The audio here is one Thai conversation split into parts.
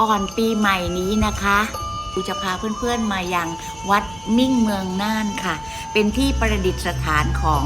ก่อนปีใหม่นี้นะคะครูจะพาเพื่อนๆมายังวัดมิ่งเมืองน่านค่ะ เป็นที่ประดิษฐานของ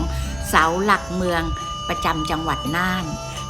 เสาหลักเมืองประจำจังหวัดน่าน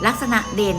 ลักษณะเด่น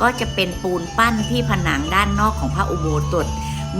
ก็จะเป็นปูนปั้นที่ผนังด้านนอกของพระอุโบสถ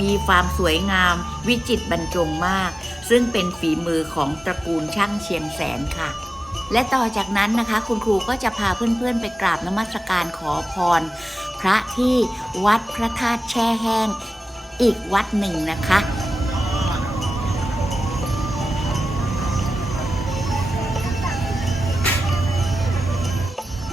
มีความสวยงามวิจิตรบรรจงมาก ซึ่งเป็นฝีมือของตระกูลช่างเชียงแสนค่ะ และต่อจากนั้นนะคะ คุณครูก็จะพาเพื่อนๆไปกราบนมัสการขอพร ระที่วัดพระธาตุแช่แห้งอีกวัดหนึ่งนะคะ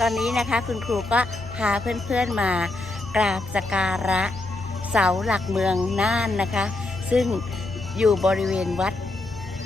ตอนนี้นะคะคุณครูก็พาเพื่อนๆมากราบสกการะเสาหลักเมืองน่านนะคะ ซึ่งอยู่บริเวณวัด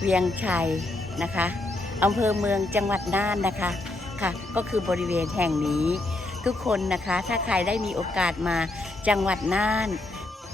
เวียงชัยนะคะอำเภอเมืองจังหวัดน่านนะคะค่ะ ก็คือบริเวณแห่งนี้ ทุกคนนะคะถ้าใครได้มีโอกาสมาจังหวัดน่าน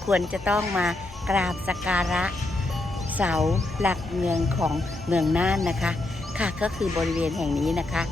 ควรจะต้องมากราบสกการะเสาหลักเมืองของเมืองน่านนะคะ ค่ะก็คือบริเวณแห่งนี้นะคะ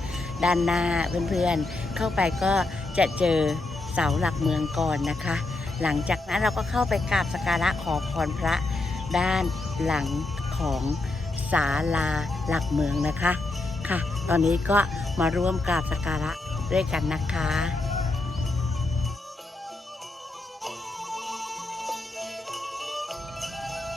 ด้านหน้าเพื่อนๆเข้าไปก็จะเจอเสาหลักเมืองก่อนนะคะ หลังจากนั้นเราก็เข้าไปกราบสักการะขอพรพระด้านหลังของ ศาลาหลักเมืองนะคะค่ะ ตอนนี้ก็มาร่วมกราบสักการะด้วยกันนะคะ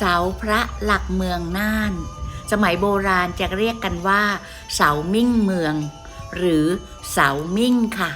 เสาพระหลักเมืองน่าน สมัยโบราณจะเรียกกันว่า เสามิ่งเมือง หรือเสามิ่งค่ะ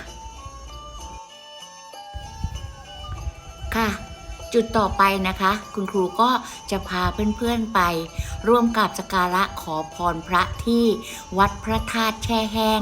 ค่ะ จุดต่อไปนะคะ คุณครูก็จะพาเพื่อนๆไป ร่วมกับสกการะขอพรพระที่วัดพระธาตุแช่แห้ง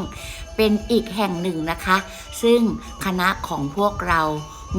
เป็นอีกแห่งหนึ่งนะคะ ซึ่งคณะของพวกเรา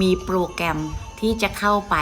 มีโปรแกรมที่จะเข้าไป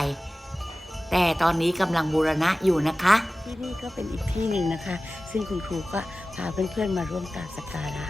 แต่ตอนนี้กำลังบูรณะอยู่นะคะ ที่นี่ก็เป็นอีกที่หนึ่งนะคะ ซึ่งคุณครูก็พาเพื่อนๆมาร่วมกราบสักการะ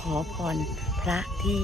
ขอพรพระที่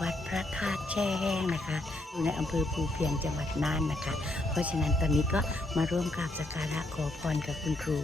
วัดพระธาตุแช่แห้งนะคะอยู่ในอำเภอภูเพียงจังหวัดน่านนะคะ เพราะฉะนั้นตอนนี้ก็มาร่วมกราบสักการะขอพรกับคุณครู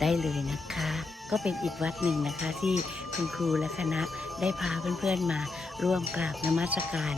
ได้เลยนะคะ ก็เป็นอีกวัดหนึ่งนะคะที่คุณครูและคณะได้พาเพื่อนๆมาร่วมกราบนมัสการ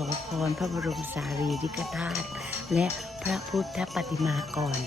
อพรพระบรมสารีริกธาตุและพระพุทธปฏิมากร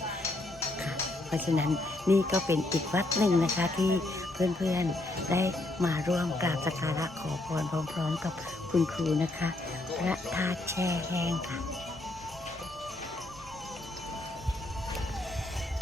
ค่ะ เพราะฉะนั้นนี่ก็เป็นอีกวัดหนึ่งนะคะที่เพื่อนๆได้มาร่วมกราบสักการะขอพรพร้อมๆ กับคุณครูนะคะ พระธาตุแช่แห้งค่ะ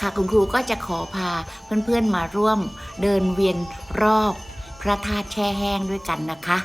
ค่ะคุณครูก็จะขอพาเพื่อนๆมาร่วมเดินเวียนรอบพระธาตุแช่แห้งด้วยกันนะคะ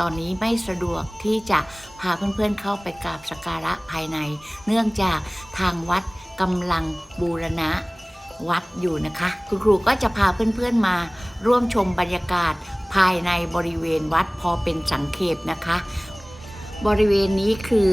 ตอนนี้ไม่สะดวกที่จะพาเพื่อนๆเข้าไปกราบสักการะภายใน เนื่องจากทางวัดกำลังบูรณะวัดอยู่นะคะ คุณครูก็จะพาเพื่อนๆมาร่วมชมบรรยากาศภายในบริเวณวัดพอเป็นสังเขปนะคะ บริเวณนี้คือ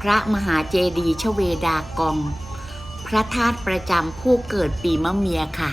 พระมหาเจดีย์ชเวดากอง พระธาตุประจำผู้เกิดปีมะเมียค่ะ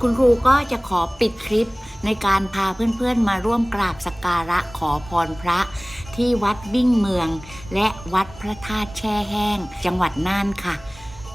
คุณครูก็จะขอปิดคลิป ในการพาเพื่อนๆมาร่วมกราบสักการะขอพรพระที่วัดวิ่งเมือง และวัดพระธาตุแช่แห้ง จังหวัดน่านค่ะ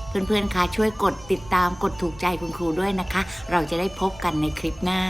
เพื่อนๆคะช่วยกดติดตามกดถูกใจคุณครูด้วยนะคะ เราจะได้พบกันในคลิปหน้า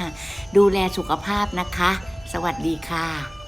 ดูแลสุขภาพนะคะ สวัสดีค่ะ